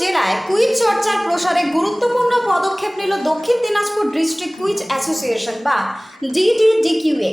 জেলায় কুইজ চর্চার প্রসারে গুরুত্বপূর্ণ পদক্ষেপ নিল দক্ষিণ দিনাজপুর ডিস্ট্রিক্ট কুইজ অ্যাসোসিয়েশন বা ডিডিডিকিউএ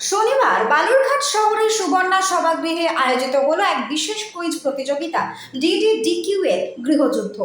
শনিবার বালুরঘাট শহরের সুবর্ণা সভাগৃহে আয়োজিত হলো এক বিশেষ কুইজ প্রতিযোগিতা ডিডিডিকিউ এর গৃহযুদ্ধ।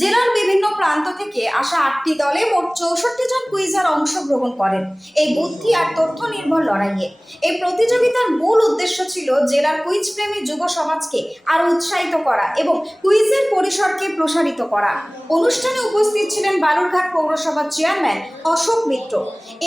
জেলার বিভিন্ন প্রান্ত থেকে আসা আটটি দলে মোট চৌষট্টি জন কুইজার অংশগ্রহণ করেন। এই বুদ্ধি আর তথ্য নির্ভর লড়াইয়ে। এই প্রতিযোগিতার মূল উদ্দেশ্য ছিল জেলার কুইজ প্রেমী যুব সমাজকে আরও উৎসাহিত করা এবং কুইজের পরিসরকে প্রসারিত করা। অনুষ্ঠানে উপস্থিত ছিলেন বালুরঘাট পৌরসভার চেয়ারম্যান অশোক মিত্র।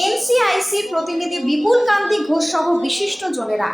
এনসিআইসির প্রতিনিধি বিপুল কান্তি ঘোষ সহ বিশিষ্ট জনেরা।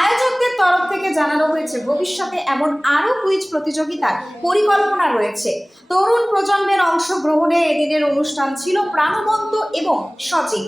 আয়োজকদের তরফ থেকে জানানো হয়েছে, ভবিষ্যতে এমন আরও কুইজ প্রতিযোগিতার পরিকল্পনা রয়েছে। তরুণ প্রজন্মের অংশগ্রহণে এদিনের অনুষ্ঠান ছিল প্রাণবন্ত এবং সজীব।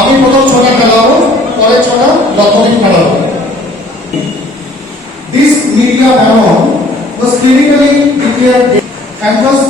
আমি প্রথম ছটা খেলাবো পরে ছটা লক্ষণিক খেলাবো। This media baron was clinically declared and was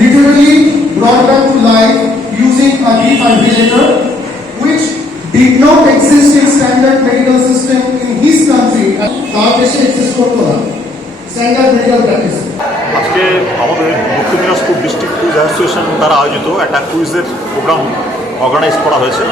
literally brought back to life using a defibrillator did not exist in standard medical system in his country. তার exist করতো না। আজকে আমাদের দক্ষিণ দিনাজপুর ডিস্ট্রিক্ট কুইজ অ্যাসোসিয়েশন দ্বারা আয়োজিত একটা কুইজের প্রোগ্রাম অর্গানাইজ করা হয়েছে,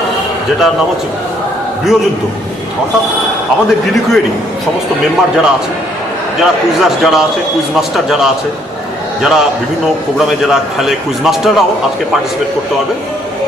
যেটার নাম হচ্ছে গৃহযুদ্ধ অর্থাৎ আমাদের ডিডিকুয়েরই সমস্ত মেম্বার যারা আছে, যারা কুইজার্স যারা আছে কুইজ মাস্টার যারা আছে, যারা বিভিন্ন প্রোগ্রামে যারা খেলে কুইজ মাস্টাররাও আজকে পার্টিসিপেট করতে পারবে।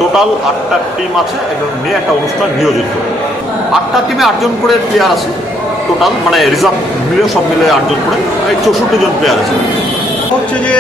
টোটাল আটটা টিম আছে, এবং নিয়ে একটা অনুষ্ঠান নিয়োজিত। আটটা টিমে আটজন করে প্লেয়ার আছে, টোটাল মানে রিজার্ভ মিলে সব মিলে আটজন করে, এই চৌষট্টি জন প্লেয়ার আছে। হচ্ছে যে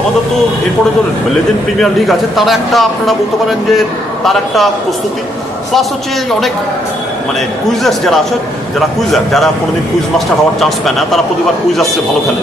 আমাদের তো এরপরে তো লেজেন্ড প্রিমিয়ার লিগ আছে, তারা একটা আপনারা বলতে পারেন যে তার একটা প্রস্তুতি। প্লাস হচ্ছে অনেক মানে কুইজার্স যারা আছে, যারা কুইজার যারা কোনোদিন কুইজ মাস্টার হওয়ার চান্স পায় না, তারা প্রতিবার কুইজ আসছে, ভালো খেলে।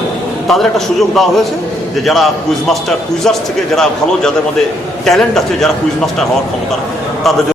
তাদের একটা সুযোগ দেওয়া হয়েছে যে যারা কুইজ মাস্টার কুইজার্স থেকে যারা ভালো, যাদের মধ্যে ট্যালেন্ট আছে, যারা কুইজ মাস্টার হওয়ার ক্ষমতা, তাদের